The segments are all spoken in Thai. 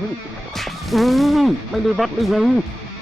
เฮ้ยอุ้ยไม่ได้วัดได้ไง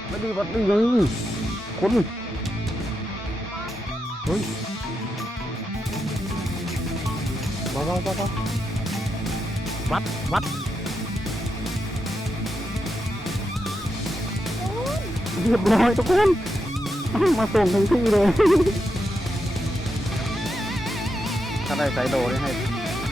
ไม่ได้วัดได้ไงคนเฮ้ยเบาเบาเบาเบาวัดวัดเรียบร้อยทุกคนมาส่งถึงที่เลย ถ้าได้ไซโดนี่ให้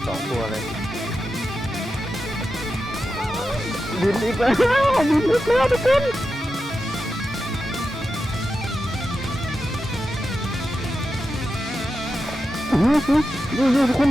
สองตัวเลย บินอีกแล้วบินอีกแล้วทุกคนโอ้โหดูดูทุกคน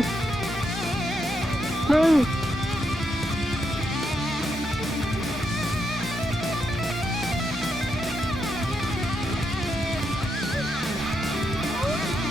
เฮ้ย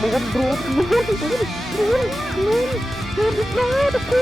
มันก็ดูดูดูดูดูดูดูดูทุกค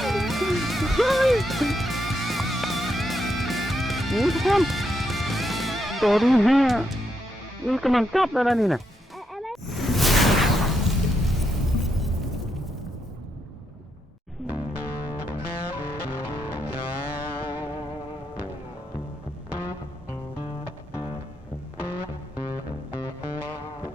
นเฮ้ย นี่ทุกคนตัวที่ห้านี่กำลังจับแล้วนะนี่นะ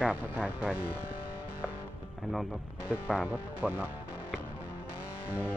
กราบพระทายสวัสดีไอ้นนท์ตึกป่าพัดคนเนาะอันนี้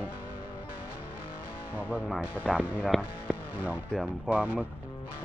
มาเบิ่งหมายประจำนี่แล้วนะมีหนองเสื่อมเพราะเมื่อ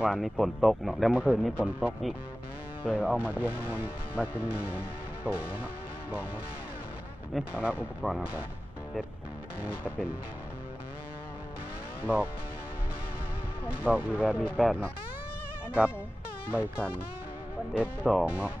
วานนี้ฝนตกเนาะแล้วเมื่อคืนนี้ฝนตกอีกเลยเอามาเยี่ยมมันบาชินีโตเนาะลองว่านี่สำหรับอุปกรณ์เราไปเซ็ตนี่จะเป็นลอกลอกวีแวร์บีแปดเนาะกับใบสัน F2 เนาะ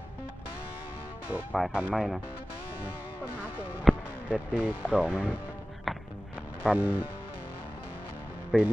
ตัวปลายคันไม้นะคนหาเจอเซตที่สองมันคันปริ้น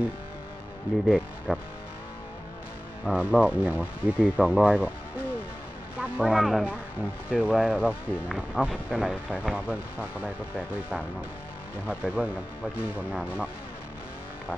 ดีเด็กกับอ่าลอกอหย่างวะวีทีสองร้อยบอกอือจำปไม่ระมาณได้นั้นอะอืมชื่อไว้ลอกสีนะเนาะเอ้าจังไหนใส่เข้ามาเบิ้งฝากก็ได้ก็แตกก็ติดตามเนาะเดี๋ยวหอยไปเบิ้งกันว่าจะมีผลงานแล้วเนาะไป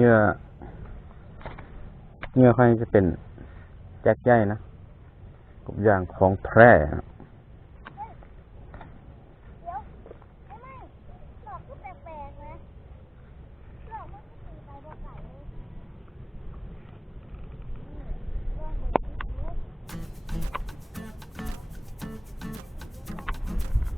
เหงื่อเหงื่อค่อยจะเป็นแจ็คใหญ่นะกบอย่างของแพร่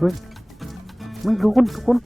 ไม่รู้คุณทุกคน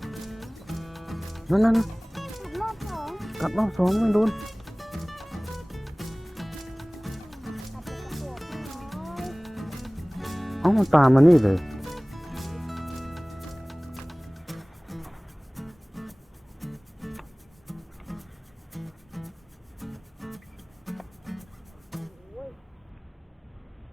นั่นนั่นรอบสองกลับรอบสองไม่โดนกลับไปกระโดดน้อยเอ้ามันตามมานี่เลย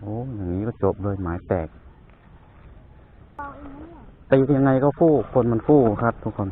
โอ้อย่างนี้ก็จบเลยหมายแตกเอาเองนะเนี่ยตียังไงก็ฟู่คนมันฟู่ครับ ทุกคน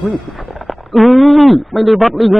เฮ้ยอือไม่ได้วัดเลยไง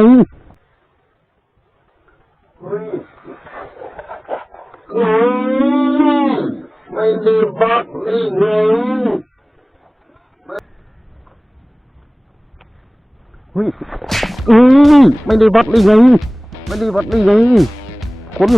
ไม่ได้วัดเลยไงเฮ้ย อือไม่ได้วัดเลยไง ไม่ได้วัดเลยไงคน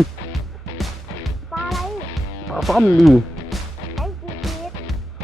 ปลาอะไรปลาซ้ำดีไอ้กีกีด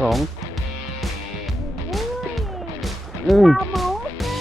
สองอุ้ยอืมปลาเมาส์สิ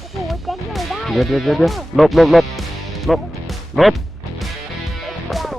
โอ้โหแจ็คใหญ่ได้เดี๋ยวเดี๋ยวเดี๋ยวเดี๋ยวหลบหลบหลบหลบหลบ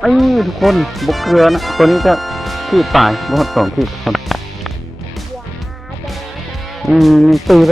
ไอ้ทุกคนบกเกลือนะตัวนี้จะขีดตายบดสองขีดทุกคนว้าเจออืมตีไป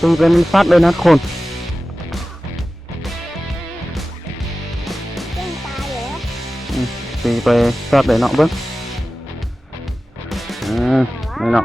ตีไปมันซัดเลยนะทุกคนเจ้งตายเหรออืมตีไปซัดเลยเนาะเบิ้งอืมนี่เนาะ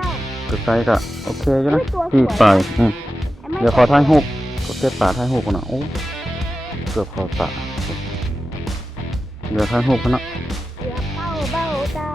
กระไซก็โอเคอยู่นะขีดตายอืมไอ้ไม่เดี๋ยวขอถ่ายรูปก็เก็บป่าถ่ายรูปกันนะโอ้เกือบเขอป่าเดี๋ยวถ่ายรูปกันเนาะเดี๋ยวเป้าเบ้าจ้า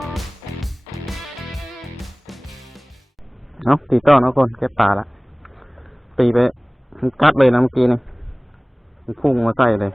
เนาะตีต่อนะทุกคนเก็บป่าละ ตีไปมันกัดเลยนะเมื่อกี้นี่มันพุ่งมาใส่เลย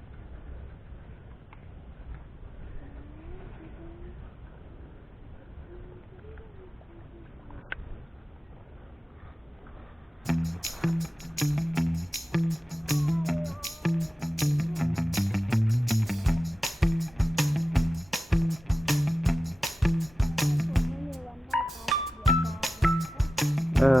เออ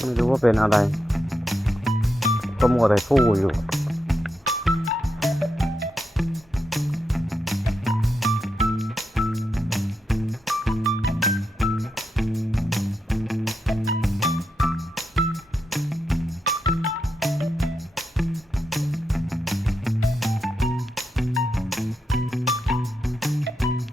ไม่รู้ว่าเป็นอะไรก็มัวแต่ฟู่อยู่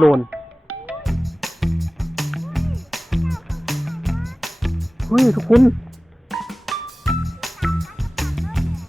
โดนเฮ้ยทุกคน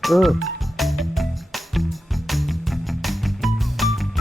เออ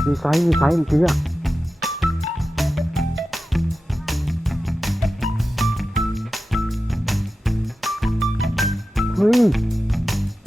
มีไซส์มีไซส์เมื่อกี้อะเฮ้ย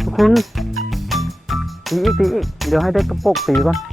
ทุกคนตีอีกตีอีกเดี๋ยวให้ได้กระโปกตีป่ะ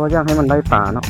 เพราอยากให้มันได้ป่าเนาะ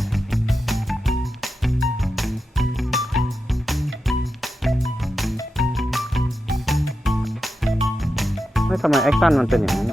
ไม่ทำไมแอคชั่นมันเป็นอย่างนั้น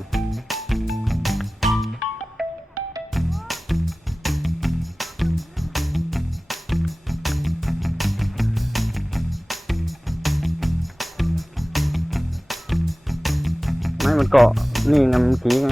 ไม่มันเกาะนี่ไงเมื่อกี้ไง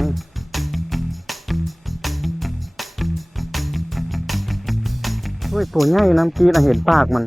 เฮ้ยตัวใหญ่นะเมื่อกี้เราเห็นปากมัน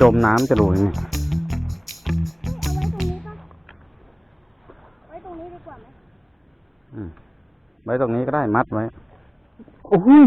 จมน้ำจะรู้ยังไงเอาไว้ตรงนี้ปะไว้ตรงนี้ดีกว่าไหมไว้ตรงนี้ก็ได้มัดไว้โอ้ย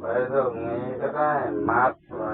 ไว้ตรงนี้ก็ได้มัดไว้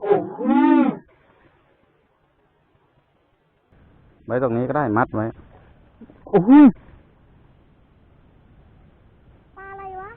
โอ้โหไว้ตรงนี้ก็ได้มัดไว้ โอ้โหปลาอะไรวะ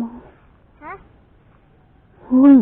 มอฮะเฮ้ย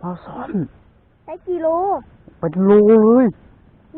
ปลาซ่อนใช้กิโลเป็นโลเลย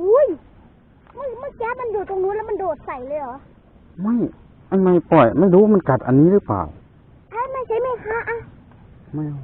อุ้ยเมื่อเมื่อกี้มันอยู่ตรงนู้นแล้วมันโดดใส่เลยเหรอ ไม่ไอ้ไม่ปล่อย ไม่รู้มันกัดอันนี้หรือเปล่าถ้าไม่ใช่ไหมคะอะไม่เอา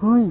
เฮ้ย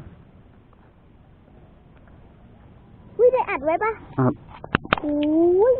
อุ้ยได้อัดไว้ปะอัด อุ้ย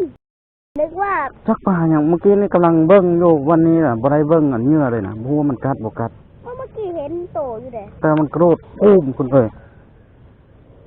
นึกว่าจักป่าอย่างเมื่อกี้นี่กำลังเบิ้งอยู่วันนี้น่ะบ่ได้เบิ้งอันเนื้อเลยนะเพราะว่ามันกัดบ่กัดเมื่อกี้เห็นโตอยู่เด้แต่มันกระโดดปุ้มคุณเอ้ย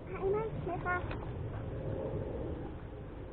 ไอ้นั่นไหมคะ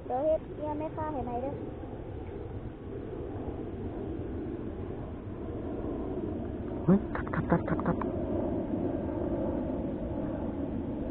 เดี๋ยวเฮ็ดเนี่ยไม่ค่าเห็นไหมเด้อเฮ้ยกัดกัดกัดกัดกัด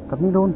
กัดไม่โดน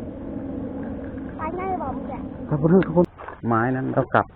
ตายง่ายบอกมึงแหละกัดบ่ได้ทุกคน ไม้นั้นเรากลับ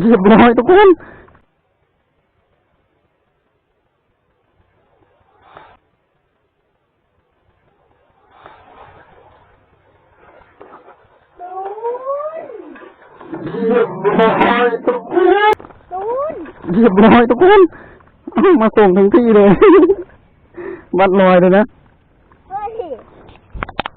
เรียบร้อยทุกคน เรียบร้อยทุกคนเอามาส่งถึงที่เลย วัดลอยเลยนะเฮ้ย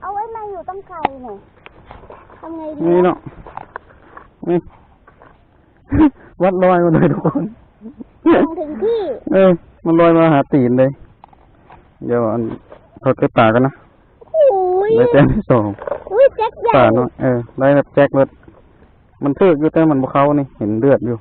เอาไว้มาอยู่ต้องไกลหน่อยทำไงดีนี่เนาะนี่วัดลอยมาเลยทุกคนส่งถึงที่ เออ มันลอยมาหาตีนเลย เดี๋ยวอันทอดกระป่ากันนะโอ้ยได้แจ้งที่สองอุ้ยแจ็คใหญ่ป่าเนาะเออได้แบบแจ็คเลยมันเทือกอยู่แต่มันบ่เข้านี่เห็นเลือดอยู่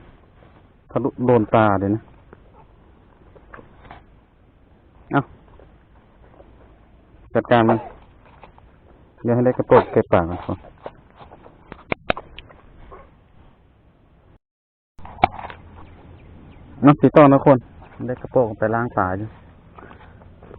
ทะลุโดนตาเลยนะเอาจัดการมัน เดี๋ยวให้ได้กระโปรงเก็บปากันก่อนน้ำสีต้อนนะคน ได้กระโปรงไปล้างตาอยู่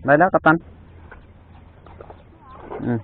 ได้แล้วกัปตัน อืม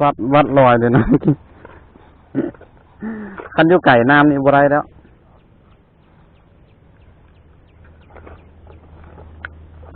วัดวัดลอยเลยนะ คันอยู่ไก่น้ำนี่บ่ได้แล้ว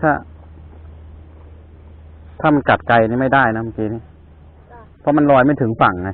ถ้าถ้ามันกัดไก่นี่ไม่ได้นะเมื่อกี้นี่เพราะมันลอยไม่ถึงฝั่งไง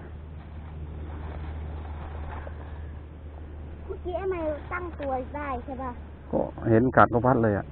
เมื่อกี้ไอ้ไม่ตั้งตัวได้ใช่ป่ะก็เห็นกัดก็พัดเลยอะ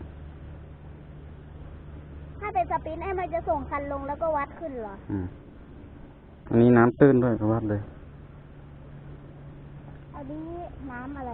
ถ้าเป็นสปรินต์ไอ้ไม่จะส่งคันลงแล้วก็วัดขึ้นเหรอ อืมอันนี้น้ำตื้นด้วยก็วัดเลย อันนี้น้ำอะไร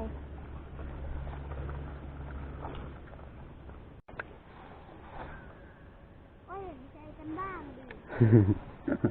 ก็เห็นใจกันบ้างดิ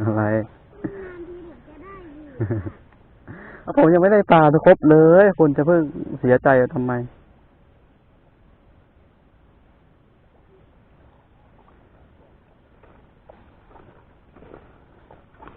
อะไรนานทีผมจะได้ดีผมยังไม่ได้ปลาจะครบเลย คุณจะเพิ่งเสียใจทำไม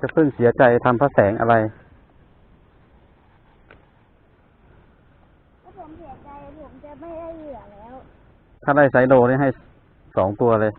จะเพิ่งเสียใจทำพระแสงอะไร ถ้าผมเสียใจผมจะไม่ได้เหลือแล้ว ถ้าได้ไซโดนี่ให้สองตัวเลย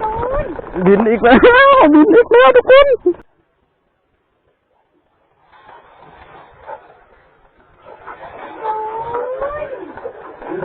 ตูนบินอีกแล้ว บินอีกแล้วทุกคน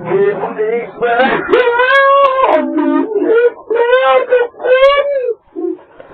บินอีกแล้วบินอีกแล้วทุกคน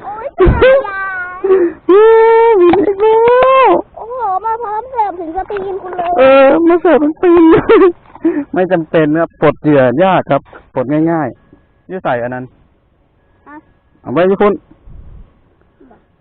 โอ้ยตายยายบินอีกแล้วโอ้โห มาพร้อมเสิร์ฟถึงสตรีนคุณเลย เออ มาเสิร์ฟเป็นปี ไม่จำเป็นครับปลดเหยื่อยากครับปลดง่ายๆยืดใส่อันนั้นฮะเอาไว้ที่คุณ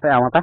ไปเอามาปะ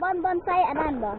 บอลบอลไซอันนั้นบ่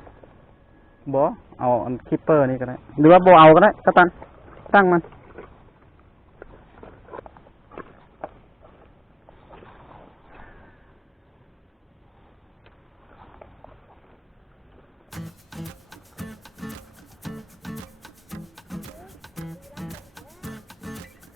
บอเอาอันคิปเปอร์นี่ก็ได้หรือว่าโบเอาก็ได้กัปตันตั้งมัน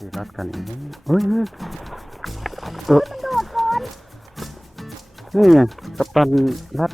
สีรัดกันอีกเฮ้ยเฮ้ยเออนี่ไงกัปตันรัด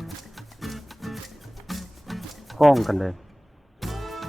คล้องกันเลย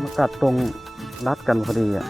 มากัดตรงรัดกันพอดีอะ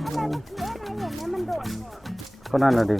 เมื่อกี้อะไรเห็นไหมมันโดดก่อนก็นั่นน่ะดิ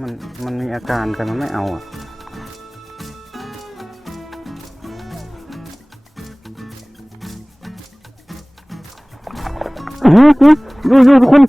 มันมันมีอาการแต่มันไม่เอาอะ อื้อหือดูดูทุกคน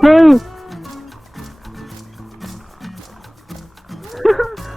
เฮ้ย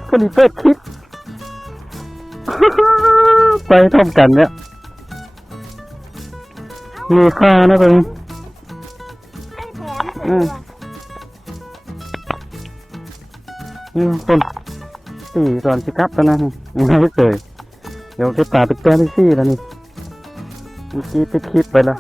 พอดีเปิดคลิปไปทอมกันเนี่ยมีค่านะตรงนี้อืมนี่คนสี่ตอนสิครับตอนนั้นไม่เคยเดี๋ยวไปป่าไปแก้ที่ซี่แล้วนี่ มื่อกี้ไปดคลิปไปแล้ว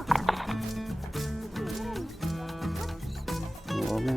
โอ้แม่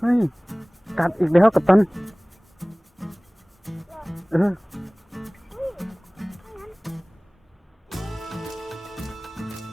เฮ้ย กัดอีกแล้วกับตัน เออ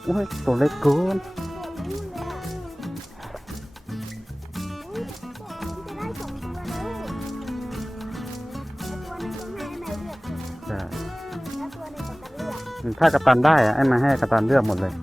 โอ้ยตัวเล็กเกิน ถ้ากัปตันได้อะไอ้มาให้กัปตันเลือกหมดเลย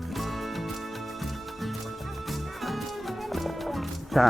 ใช่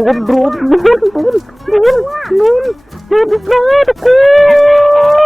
นู่นดูนดูนดูนดูนดูนดูนดูนดูนเลยทุกค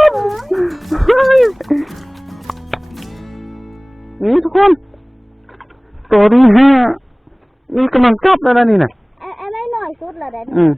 นเฮ้ยนี่ทุกคนตัวที่ห้านี่กำลังกลับแล้วนะนี่นะไอ้ไอ้ไม่หน่อยสุดเหรอเด็ดอืม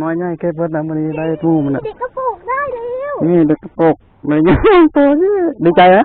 น้อยใหญ่แค่เบิดนะวันนี้ได้ทูมันอะเด็กกระโปรงได้เร็วนี่เด็กกระโปกไม่ใหญ่ตัวนี้ดีใจนะ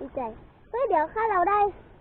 ดีใจเฮ้ยเดี๋ยวถ้าเราได้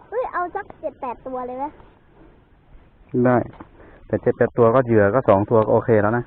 เฮ้ยเอาสักเจ็ดแปดตัวเลยไหมได้ แต่เจ็ดแปดตัวก็เหยื่อก็สองตัวก็โอเคแล้วนะ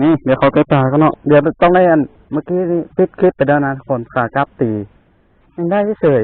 นี่เดี๋ยวเขาไปป่ากันเนาะเดี๋ยวต้องได้อันเมื่อกี้นี่ปิดคลิปไปแล้วนะทุกคนขากลับตียังได้เฉย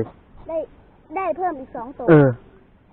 ได้ได้เพิ่มอีกสองตัวๆเออ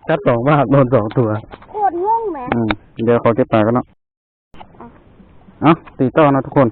จับสองบาทโดนสองตัวโคตรงงไหมอืมเดี๋ยวเขาเก็บป่ากันเนาะเอาตีต่อนะทุกคน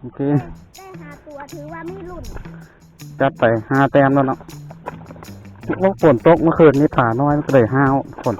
โอเคได้หาตัวถือว่ามีรุ่นจัดไปห้าแต้มแล้วเนาะโอ้ฝนตกเมื่อคืนนี้ผ่าน้อยมันก็เลยห้าวทุกคน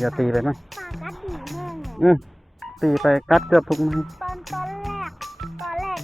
อย่าตีไปไหมปลากัดดีแห้งเลยอืมตีไปกัดเกือบทุกไม้ตอนตอนแรกตอนแรก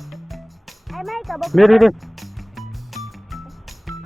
ไอ้ไม่กับบอกเดี๋ยวดิดิ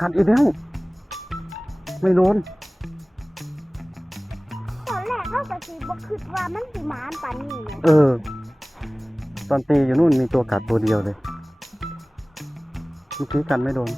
กัดอีกแล้วไม่โดนตอนแรกเขาก็สิบ่คิดว่ามันสิหมานปานนี้ไงเออ ตอนตีอยู่นู่นมีตัวกัดตัวเดียวเลยเมื่อกี้กันไม่โดน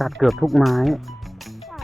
กัดเกือบทุกไม้ ใช่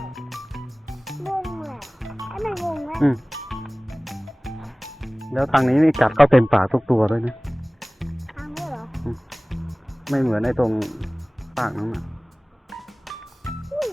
งงแหละไอ้ไม่งงไหมอืม แล้วทางนี้นี่กัดเข้าเต็มปากทุกตัวเลยนะ ทางนี้เหรอไม่เหมือนไอ้ตรงปากนั้นอะอุ้ย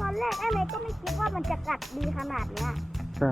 ตอนแรกไอ้ไม่ก็ไม่คิดว่ามันจะกัดดีขนาดเนี้ยใช่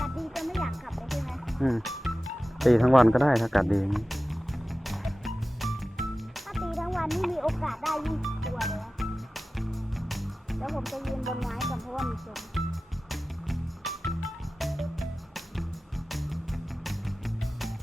กัดดีจนไม่อยากกลับเลยใช่ไหมอืมตีทั้งวันก็ได้ถ้ากัดดีถ้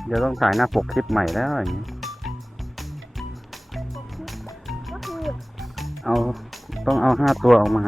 เดี๋ยวต้องถ่ายหน้าปกคลิปใหม่แล้วอย่างนี้ ก็คือเอาต้องเอาห้าตัวออกมา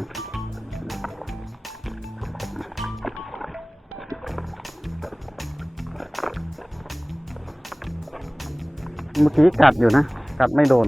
เมื่อกี้กัดอยู่นะ กัดไม่โดน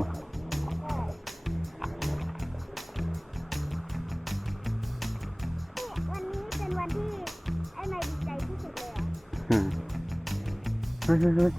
เฮ้ยเฮ้ยเฮ้ย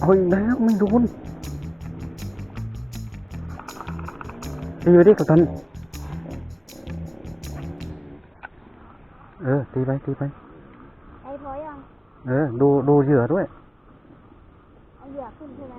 เอาอีกแล้วไม่โดนตีไปดิกับตันเออ ตีไป ตีไป ไอ้พอยัง เออ ดู ดูเหยื่อด้วย เอาเหยื่อขึ้นใช่ไหม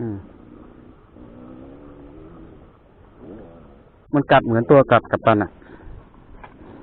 อืม มันกัดเหมือนตัวกัดกับตันอะ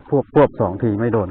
พวบพวบสองทีไม่โดน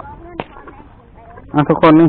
ขอเงินทอนแม่ผมไปแล้ว อะทุกคนนี่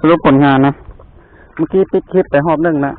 สรุปผลงานนะ เมื่อกี้ปิดคลิปไปหอบหนึ่งนะ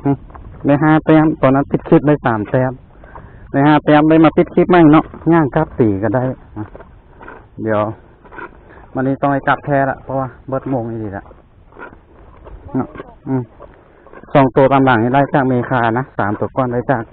ในห้าแต้มตอนนั้นปิดคลิปได้สามแต้มในห้าแต้มได้มาปิดคลิปใหม่เนาะย่างกลับสี่ก็ได้เดี๋ยววันนี้ต้องไปกลับแท้ละเพราะว่าเบิดโมงอีดีละเนาะอืมสองตัวตามหลังนี่ได้จากเมคานะสามตัวก้อนได้จาก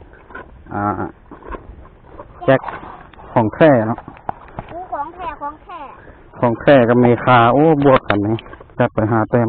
อ่า แจ็คของแท้เนาะ ของแท้กับเมคาโอ้บวกกันนะจัดไปหาเต็ม